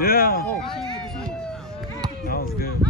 Yeah. Oh. That was good.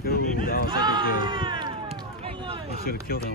Good. That was like good. I should have killed him.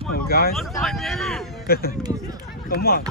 Come on, guys. Come on.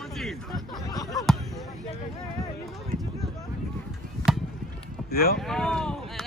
Yep.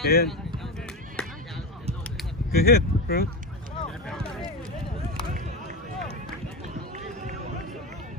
In. Good hit, bro.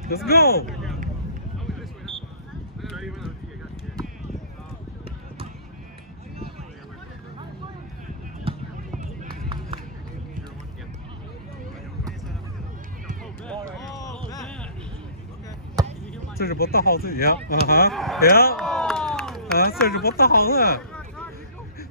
let's go. 这是不大好自己啊啊哈诶啊这是不大好啊。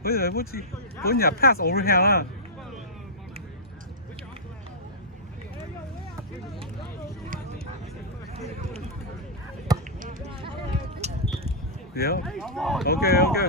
我以为我去我跟你 pass over 这了 Yeah. Okay, okay.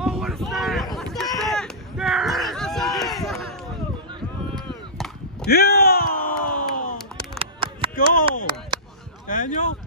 Yeah! Let's Go! Daniel?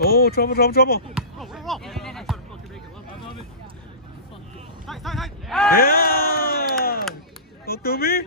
Oh, trouble, trouble, trouble. Yeah! Oh, Go to me.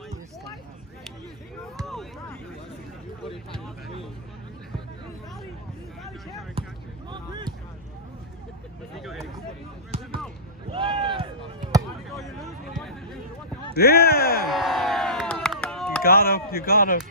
Yeah! You got him, you got him.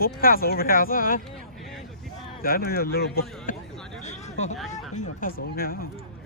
We'll pass over half, huh? Yeah, I know you're a little boy. I'm pass over half.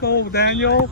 Go, Daniel!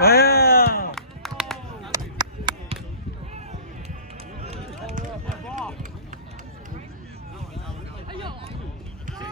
Yeah!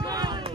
Oh.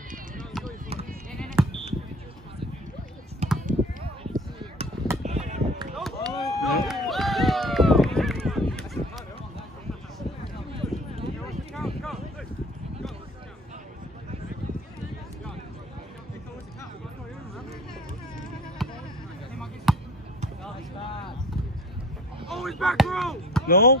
Back row! No?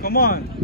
Come on.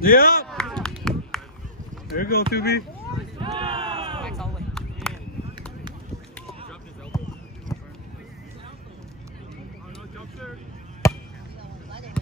Yeah. There you go, 2B.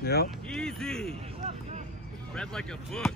Yep. Easy! Read like a book.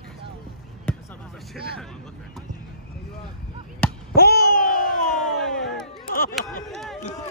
Oh!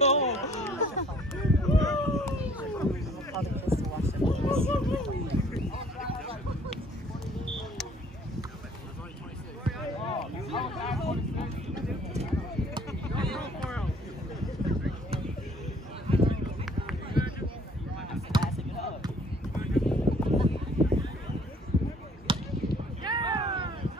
oh!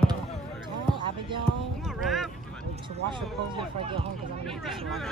tell Abigail or, to wash her clothes before I get home because I'm gonna eat some lunch.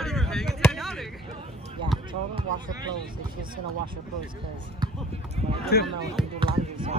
Yeah, tell her to wash her clothes if she's gonna wash her clothes because when I get home I to do laundry. So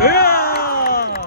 Yeah.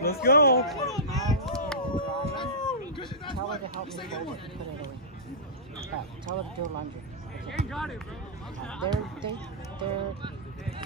Let's go. tell her to help me fold it put it away. But tell her to do laundry. They're they they're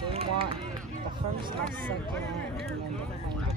they want the first, the second, and then the third.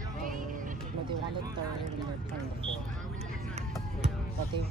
No, they want the third and they're the fourth. But they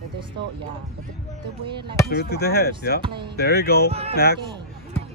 but they still yeah. But they, they waited like Through to the head. hours to Yep. play There you go. the Next.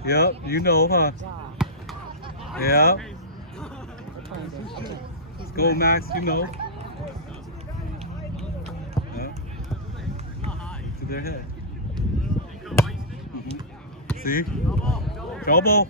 Yep. You know, huh? Yeah. Yeah. They're playing good. Okay. Let's go, Max. You know. Yeah. To their head. Mhm. See? Trouble.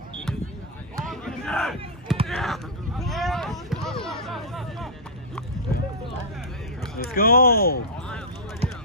Let's go.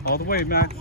All the way, Max.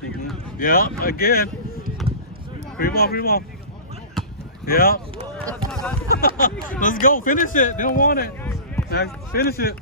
Mhm. Yeah, again. Free ball, free ball. Yeah. Let's go. Finish it. They don't want it. Max, finish it.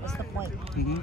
What's the point? Mm-hmm.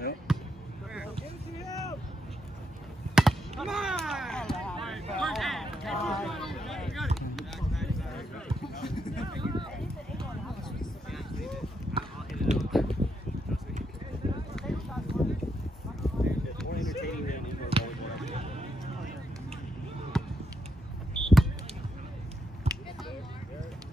Yep. Yeah. Too low.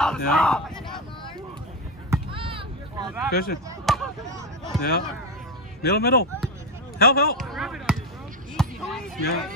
Ja. Kussen. Yeah. Middle, middle. Help, help. Yeah.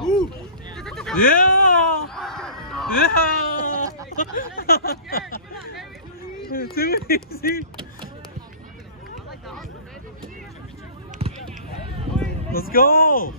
Woo. Yeah. Yeah. Too easy. Let's go.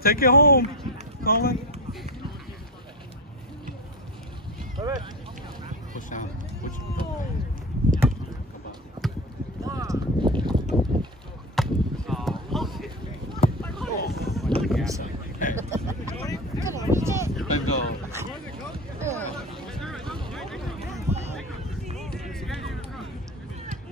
Take it home, Colin. Push down. Push.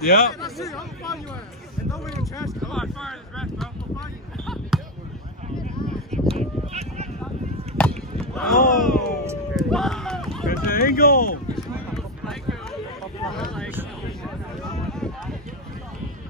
Yeah. Oh. Christian Engel.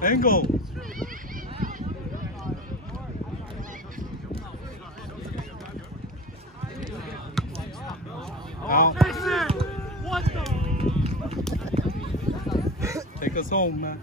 Engel. Out. Take us home, man.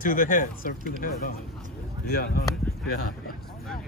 To the head, serve to the head. Huh? Yeah, huh? yeah.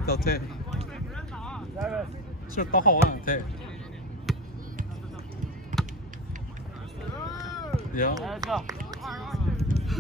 到这，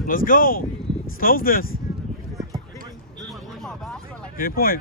Let's go. Let's close this. Good point.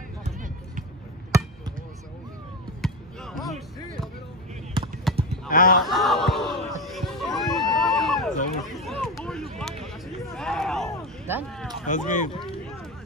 Out. Done? That was.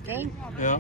Game? Yeah.